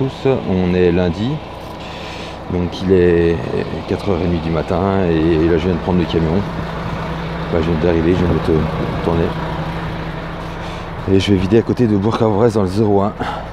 on est lundi, donc il est 4h30 du matin et là je viens de prendre le camion. Bah, je viens d'arriver, je viens de tourner. Et je vais vider à côté de Bourg-en-Bresse dans le 01.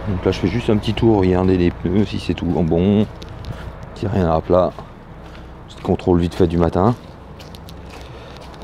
Donc là je fais juste un petit tour, regarder les pneus, si c'est tout en bon, a rien à plat. Petit contrôle vite fait du matin.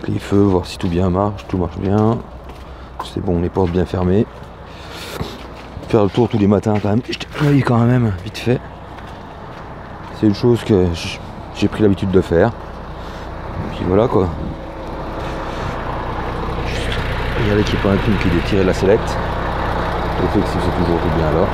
Les feux, voir si tout bien marche, tout marche bien. C'est bon, les portes bien fermées. Faire le tour tous les matins quand même. Je quand même, vite fait. C'est une chose que j'ai pris l'habitude de faire. Et puis voilà quoi. Regardez qu'il n'y a pas un clim qui est tiré de la fait que c'est toujours tout bien là.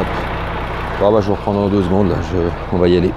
Hop. Ah bah je vais reprendre dans deux secondes là, on va y aller.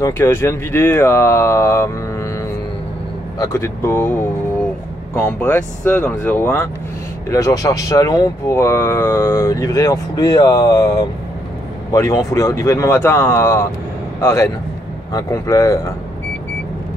Donc euh, je viens de vider à, hum, à côté de Bourg-en-Bresse dans le 01. Et là je recharge Chalon pour euh, livrer en foulée à. Bon livrer en foulée, livrer demain matin à, Rennes. Un complet.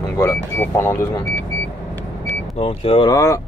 Donc voilà, je vous reprends dans deux secondes. Donc euh, voilà,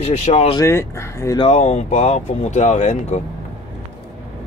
j'ai chargé et là on part pour monter à Rennes quoi.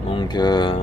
Donc euh,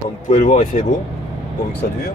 comme vous pouvez le voir il fait beau, pourvu que ça dure.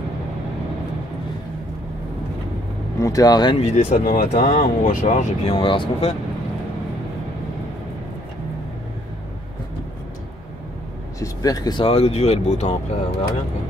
Monter à Rennes, vider ça demain matin, on recharge et puis on verra ce qu'on fait. J'espère que ça va durer le beau temps après, on verra bien quoi.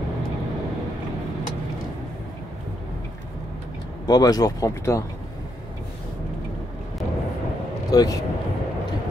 Bon bah je vous reprends plus tard. Truc.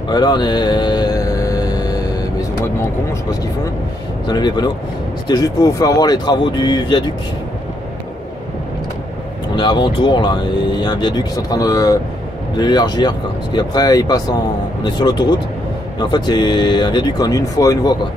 Ouais là on est. Mais ils ont de con, je sais pas ce qu'ils font. Ils enlèvent les panneaux. C'était juste pour vous faire voir les travaux du viaduc. On est avant tour là et il y a un viaduc qui est en train de, l'élargir Parce qu'après il passe en. On est sur l'autoroute. Et en fait c'est un viaduc en une fois une voie quoi.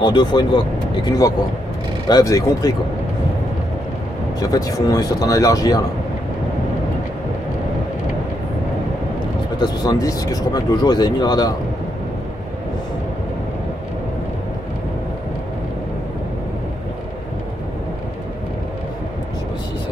En deux fois une voie. Et qu'une voie quoi. Ouais vous avez compris quoi. En fait ils font. Ils sont en train d'élargir là. à 70, parce que je crois bien que le jour ils avaient mis le radar. Je sais pas si ça.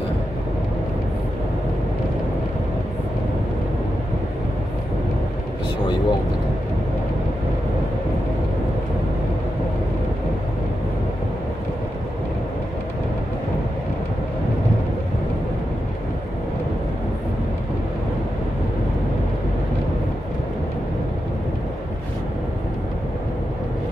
Je sais pas si on va y voir en fait.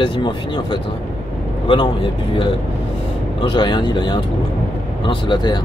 Quasiment fini en fait. Hein. Bah non, il n'y a plus. Euh, non, j'ai rien dit là, il y a un trou. Non, c'est de la terre.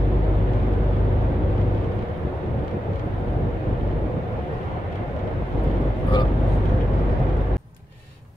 Voilà.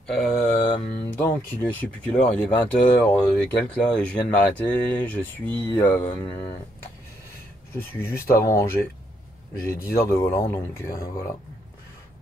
Euh, donc, il est, je sais plus quelle heure, il est 20h euh, et quelques là, et je viens de m'arrêter. Je suis. je suis juste avant Angers. J'ai 10 heures de volant, donc voilà.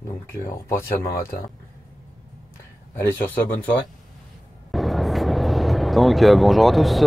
Donc, on repartira demain matin. Allez sur ça, bonne soirée. Donc euh, bonjour à tous.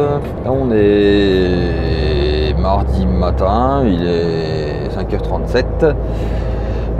on est mardi matin, il est 5h37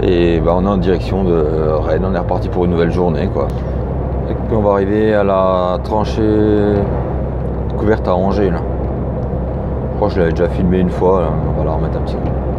et bah, on est en direction de Rennes, on est reparti pour une nouvelle journée quoi. Et puis on va arriver à la tranchée couverte à Angers là. Je crois que je l'avais déjà filmé une fois, on va la remettre un petit coup.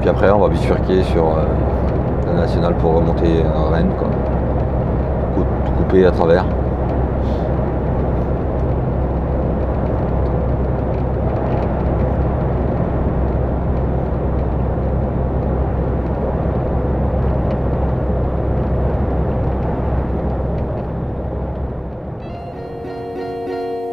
Puis après, on va bifurquer sur euh, la nationale pour remonter à Rennes, quoi. couper à travers.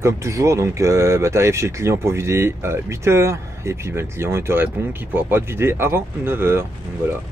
Comme toujours, donc euh, bah, tu arrives chez le client pour vider à 8h et puis bah, le client il te répond qu'il pourra pas te vider avant 9h. Donc voilà.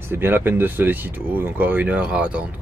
C'est bien la peine de se lever si tôt, encore une heure à attendre.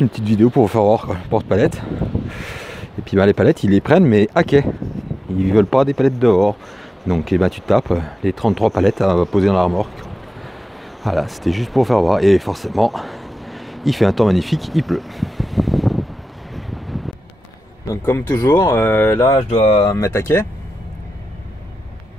Une petite vidéo pour vous faire voir porte-palette. Et puis bah, les palettes ils les prennent mais à quai. Ils veulent pas des palettes dehors. Donc et eh ben, tu tapes les 33 palettes à poser dans la remorque. Voilà, c'était juste pour faire voir. Et forcément, il fait un temps magnifique, il pleut. Donc comme toujours, euh, là je dois mettre à quai.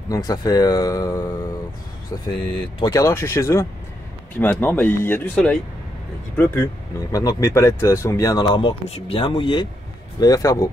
Donc ça fait euh, ça fait trois quarts d'heure que je suis chez eux. Puis maintenant bah, il y a du soleil il pleut plus. Donc maintenant que mes palettes sont bien dans l'armoire, que je me suis bien mouillé, il va faire beau.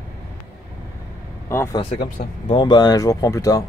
Enfin, c'est comme ça. Bon, ben, je vous reprends plus tard.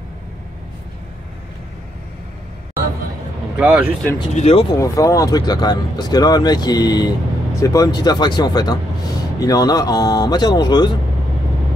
Donc là, juste une petite vidéo pour vous faire un truc là quand même. Parce que là, le mec, il... c'est pas une petite infraction en fait. Hein. Il est en, en matière dangereuse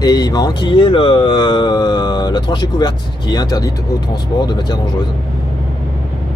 et il va enquiller le... la tranchée couverte qui est interdite au transport de matière dangereuse.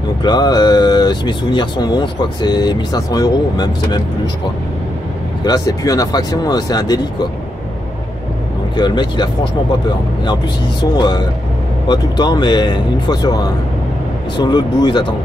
Donc là, euh, si mes souvenirs sont bons, je crois que c'est 1500 euros, même c'est même plus, je crois. Parce que là, c'est plus une infraction, euh, c'est un délit, quoi. Donc euh, le mec, il a franchement pas peur. Et en plus, ils y sont pas tout le temps, mais une fois sur un, ils sont de l'autre bout, ils attendent.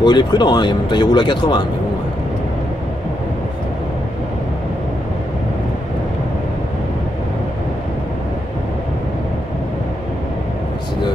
Bon, il est prudent, hein, il roule à 80, mais bon.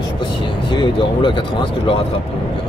je sais pas si, il doit rouler à 80 ce que je le rattrape. Euh.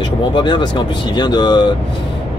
Et je comprends pas bien parce qu'en plus il vient de.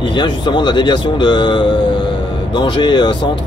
Il vient justement de la déviation de d'Angers euh, Centre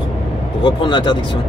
pour reprendre l'interdiction.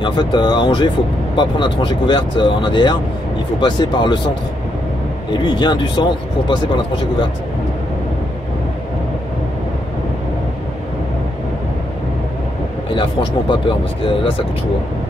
Et en fait à Angers, il faut pas prendre la tranchée couverte euh, en ADR, il faut passer par le centre. Et lui, il vient du centre pour passer par la tranchée couverte. Il a franchement pas peur parce que là, ça coûte chaud. Hein.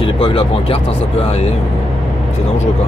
s'il hein, ça peut arriver. C'est dangereux quoi.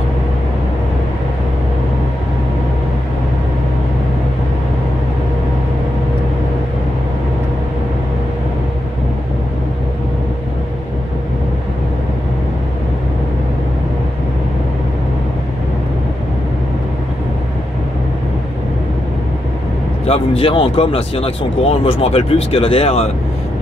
Là, vous me direz en com, là, s'il y en a qui sont au courant, moi je me rappelle plus, parce que l'ADR, euh,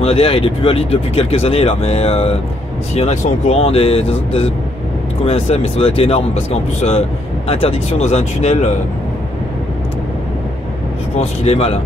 mon ADR, il est plus valide depuis quelques années, là, mais euh, s'il y en a qui sont au courant des, combien c'est, mais ça doit être énorme parce qu'en plus euh, interdiction dans un tunnel, euh, je pense qu'il est mal.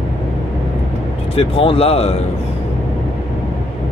Tu te fais prendre là,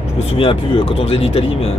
je me souviens plus quand on faisait l'Italie, mais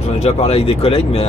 j'en ai déjà parlé avec des collègues, mais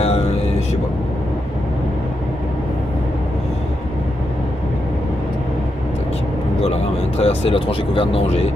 je sais pas. voilà, on vient de traverser la tranchée couverte d'Angers.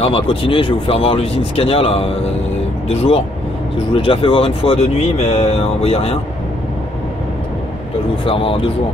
Ah, on va continuer, je vais vous faire voir l'usine Scania là, euh, de jour. Parce que je vous l'ai déjà fait voir une fois de nuit, mais on voyait rien. Là, je vais vous faire voir deux jours.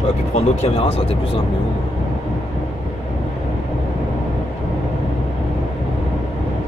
J'aurais pu prendre d'autres caméras, ça aurait été plus simple. Mais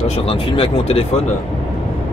Là, je suis en train de filmer avec mon téléphone.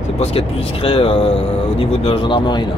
C'est pas ce qu'il y a de plus discret euh, au niveau de la gendarmerie là.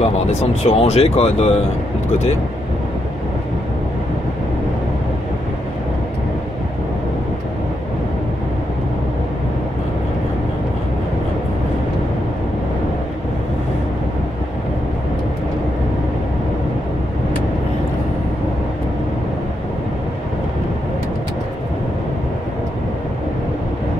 On va redescendre sur Angers de l'autre côté.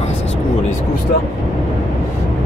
Ah, ça secoue les secousses là.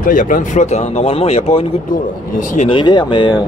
Donc il y a plein de flottes. hein. Normalement il n'y a pas une goutte d'eau. Ici il y a une rivière mais euh,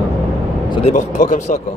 ça déborde pas comme ça quoi.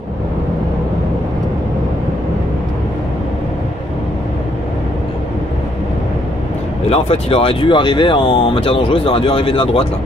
Et là en fait il aurait dû arriver en matière dangereuse, il aurait dû arriver de la droite là.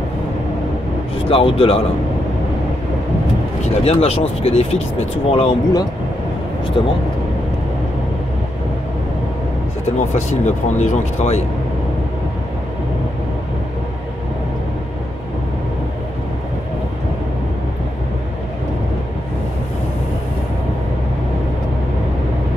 Juste la route de là là. Il a bien de la chance parce que des flics ils se mettent souvent là en bout là. Justement. C'est tellement facile de prendre les gens qui travaillent.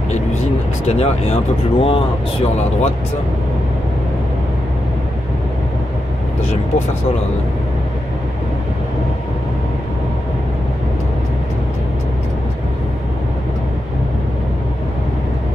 Et l'usine Scania est un peu plus loin sur la droite. J'aime pas faire ça là.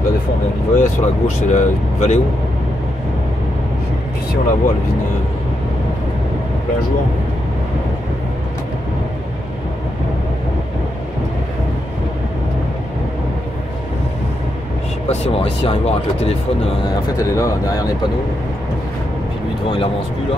Là des fois on vient vous voyez sur la gauche c'est la Valéo. Puis si on la voit, l'usine euh, plein jour. Pas si on va réussir à y voir avec le téléphone. Euh, En fait, elle est là, derrière les panneaux. Puis lui devant, il avance plus là.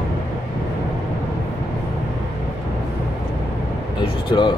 Elle est juste là.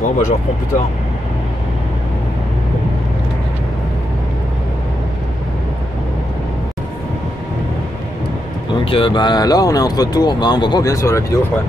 Bon, bah je reprends plus tard. Donc euh, bah, là on est entre Tours, bah, on voit pas bien sur la vidéo je crois.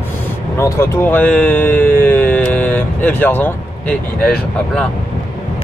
On est entre Tours et, et Vierzon et il neige à plein.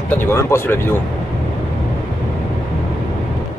Putain il voit même pas sur la vidéo.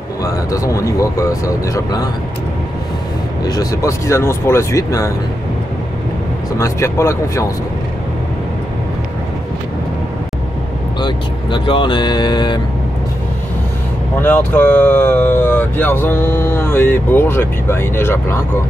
Bon, bah, de toute façon on y voit quoi, ça neige à plein. Et je sais pas ce qu'ils annoncent pour la suite mais ça m'inspire pas la confiance. Quoi. Ok, là on est on est entre euh, Vierzon et Bourges et puis bah, il neige à plein quoi.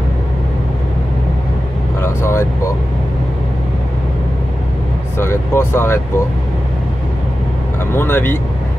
Voilà, ça arrête pas. Ça arrête pas, ça arrête pas. À mon avis,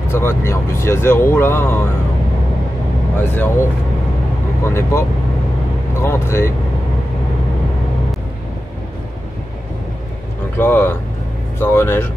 ça va tenir. En plus il y a zéro là. euh, à zéro. Donc on n'est pas rentré. Donc là, euh, ça reneige.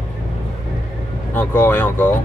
Encore et encore.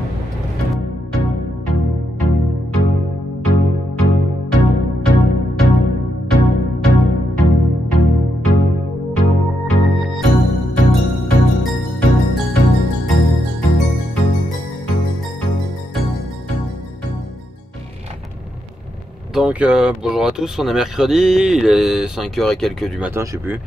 Donc euh, bonjour à tous, on est mercredi, il est 5h et quelques du matin, je sais plus.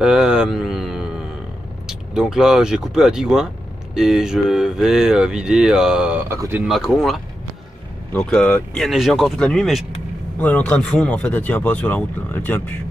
Euh, donc là j'ai coupé à Digoin et je vais euh, vider à, côté de Macron là. Donc là il y a neigé encore toute la nuit mais elle est en train de fondre en fait, elle tient pas sur la route là, elle tient plus.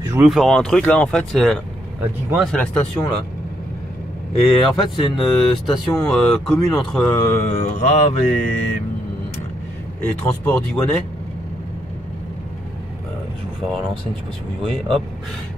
Je voulais vous faire voir un truc là en fait c'est à Digoin c'est la station là. Et en fait c'est une station commune entre Rave et, et Transport Digoinais faire voir l'enseigne, je sais pas si vous voyez. Hop.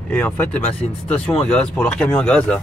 Et en fait, eh ben, c'est une station à gaz pour leur camion à gaz là.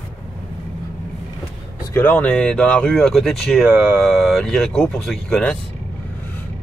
Parce que là, on est dans la rue à côté de chez euh, l'Ireco pour ceux qui connaissent.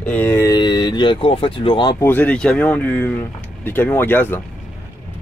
Et l'Ireco, en fait, ils leur ont imposé des camions du, des camions à gaz.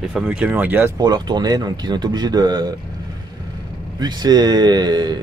Les fameux camions à gaz pour leur tourner. Donc, ils ont été obligés de. Vu que c'est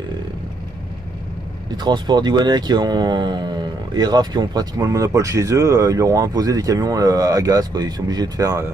les transports d'Iwanais qui ont et RAF qui ont pratiquement le monopole chez eux, euh, ils leur ont imposé des camions euh, à gaz. Quoi. Ils sont obligés de faire euh,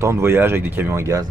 tant de voyages avec des camions à gaz.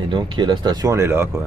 Et donc la station elle est là quoi.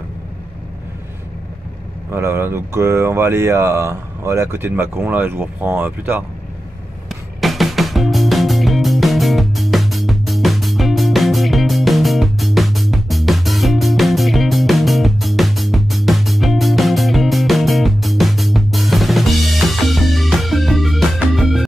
Voilà, voilà donc on va aller à on va aller à côté de Macon là je vous reprends plus tard.